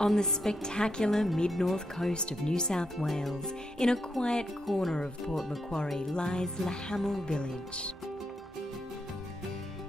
On the spectacular mid north coast of New South Wales, in a quiet corner of Port Macquarie, lies Le Havel Village.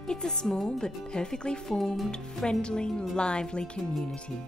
It's a small but perfectly formed, friendly, lively community.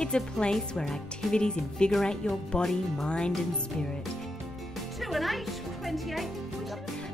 It's a place where activities invigorate your body, mind, and spirit, Two and eight, 28.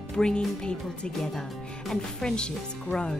bringing people together and friendships grow.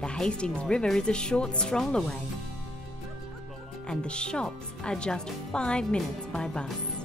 The Hastings River is a short stroll away, and the shops are just five minutes by bus.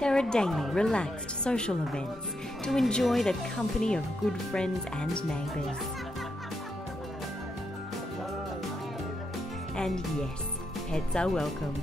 There are daily relaxed social events to enjoy the company of good friends and neighbours. And yes, pets are welcome.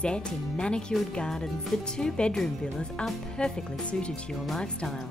Set in manicured gardens, the two bedroom villas are perfectly suited to your lifestyle.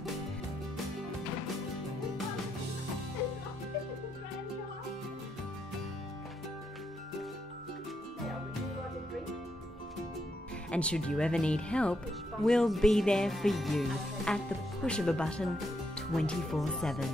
And should you ever need help, we'll be there for you at the push of a button 24 7.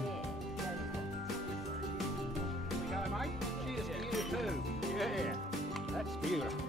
go, mate. Cheers to you too. Yeah, that's beautiful.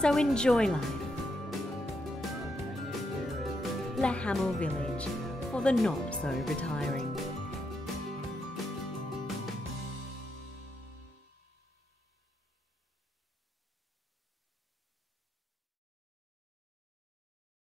So enjoy life. Le Havel Village for the not so retiring.